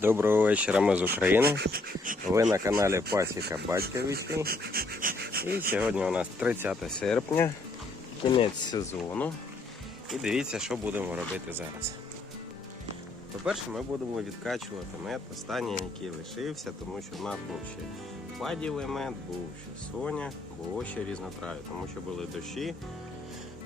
Доброго вечора, ми з України. Ви на каналі Пасіка Батьковичі. І сьогодні у нас 30 серпня, кінець сезону. І дивіться, що будемо робити зараз. По-перше, ми будемо відкачувати мед, останній, який лишився, тому що в нас був ще падівий мед, був ще соня, було ще різнотраві, тому що були дощі.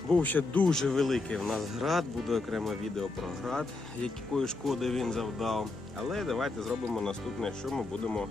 Був ще дуже великий у нас град, буде окремо відео про град, якої шкоди він завдав. Але давайте зробимо наступне, що ми будемо,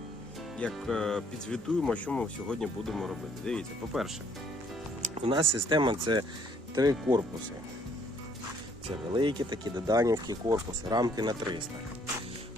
як е, підзвітуємо, що ми сьогодні будемо робити. Дивіться, по-перше, у нас система це три корпуси. Це великі такі доданівські корпуси, рамки на 300.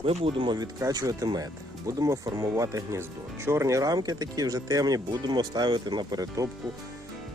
Ми будемо відкачувати мед, будемо формувати гніздо. Чорні рамки такі вже темні, будемо ставити на перетопку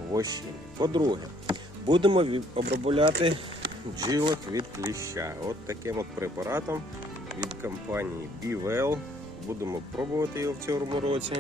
в. По-друге, будемо обробляти бджілок від кліща. От таким от препаратом від компанії BWell. Будемо пробувати його в цьому році.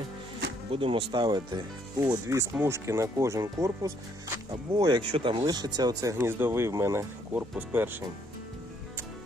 Будемо ставити по дві смужки на кожен корпус. Або якщо там лишиться оце гніздовий в мене корпус перший.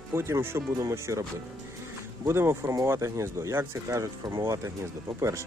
Потім що будемо ще робити? Будемо формувати гніздо. Як це кажуть формувати гніздо? По-перше,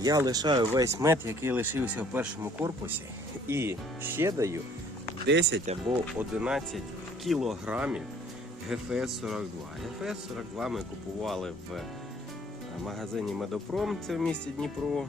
я лишаю весь мед, який лишився в першому корпусі, і ще даю 10 або 11 кілограмів ГФС-42. ГФС-42 ми купували в е, магазині Медопром, це в місті Дніпро.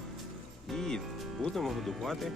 І будемо годувати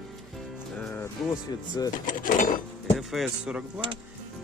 Е, досвід з ГФС-42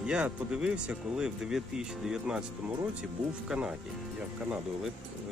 я подивився, коли в 2019 році був в Канаді. Я в Канаду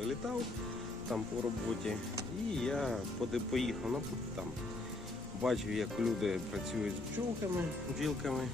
літав там по роботі, і я поїхав ну, там, бачив, як люди працюють з бджолками, бджілками,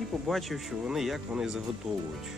і побачив, що вони як вони заготовують.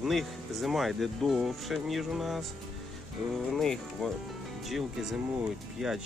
В них зима йде довше, ніж у нас. В них бджілки зимують 5-6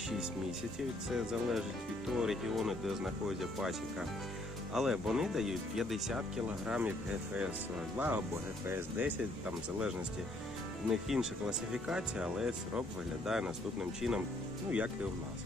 місяців. Це залежить від того регіону, де знаходиться пасіка. Але вони дають 50 кг ГФС-42 або ГФС-10, там в залежності в них інша класифікація, але сироп виглядає наступним чином, ну як і у нас.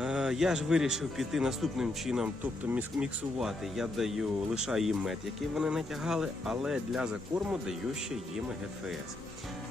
Е, Я ж вирішив піти наступним чином, тобто міксувати. Я даю лишаю їм мед, який вони натягали, але для закорму даю ще їм ГФС.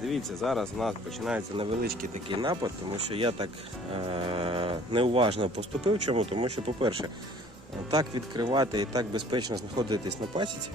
Дивіться, зараз у нас починається невеличкий такий напад, тому що я так е- неуважно поступив. Чому? Тому що, по-перше, так відкривати і так безпечно знаходитись на пасіці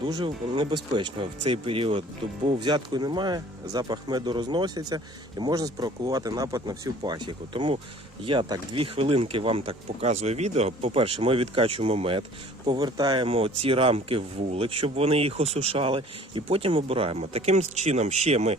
дуже небезпечно в цей період, бо взятку немає, запах меду розноситься і можна спровокувати напад на всю пасіку. Тому я так дві хвилинки вам так показую відео. По-перше, ми відкачуємо мед, повертаємо ці рамки в вулик, щоб вони їх осушали, і потім обираємо. Таким чином ще ми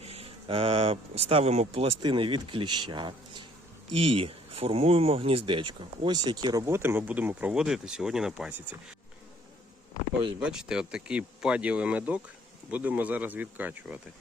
е, ставимо пластини від кліща і формуємо гніздечко. Ось які роботи ми будемо проводити сьогодні на пасіці. Ось, бачите, от такий падівий медок будемо зараз відкачувати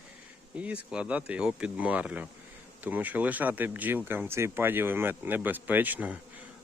і складати його під марлю. Тому що лишати бджілкам цей падівий мед небезпечно.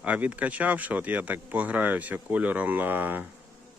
А відкачавши, от я так пограюся кольором на,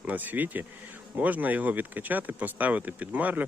на світі, можна його відкачати, поставити під марлю,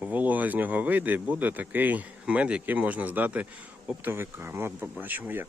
волога з нього вийде і буде такий мед, який можна здати оптовикам. От побачимо, як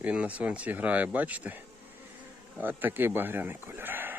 він. На сонці грає, бачите? От такий багряний кольор.